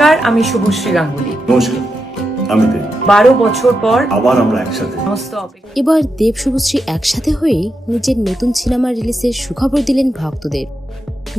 নমস্কার আমি শুভশ্রী গাঙ্গুলি নমস্কার আমি বারো বছর পর আবার আমরা একসাথে। এবার দেব শুভশ্রী একসাথে হয়ে নিজের নতুন সিনেমা রিলিজের সুখবর দিলেন ভক্তদের।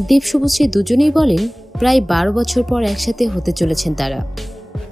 দেব শুভশ্রী দুজনেই বলেন প্রায় বারো বছর পর একসাথে হতে চলেছেন তারা।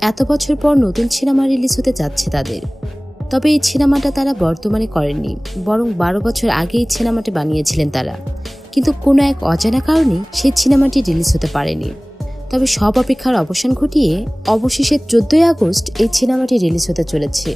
এত বছর পর নতুন সিনেমা রিলিজ হতে যাচ্ছে তাদের। তবে এই সিনেমাটা তারা বর্তমানে করেননি বরং বারো বছর আগে এই সিনেমাটি বানিয়েছিলেন তারা। কিন্তু কোনো এক অজানা কারণে সেই সিনেমাটি রিলিজ হতে পারেনি। তবে সব অপেক্ষার অবসান ঘটিয়ে অবশেষে চোদ্দই আগস্ট এই সিনেমাটি রিলিজ হতে চলেছে।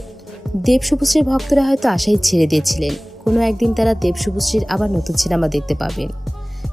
দেব শুভশ্রীর ভক্তরা হয়তো আশাই ছেড়ে দিয়েছিলেন। কোনো একদিন তারা দেব শুভশ্রীর আবার নতুন সিনেমা দেখতে পাবেন।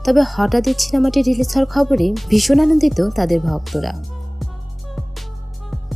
তবে হঠাৎ এই সিনেমাটি রিলিজ হওয়ার খবরে ভীষণ আনন্দিত তাদের ভক্তরা।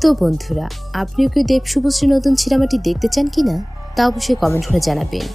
তো বন্ধুরা, আপনিও কি দেব শুভশ্রী নতুন সিনেমাটি দেখতে চান কিনা তা অবশ্যই কমেন্ট করে জানাবেন।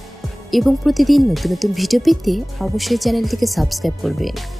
এবং প্রতিদিন নতুন নতুন ভিডিও পেতে অবশ্যই চ্যানেলটিকে সাবস্ক্রাইব করবেন।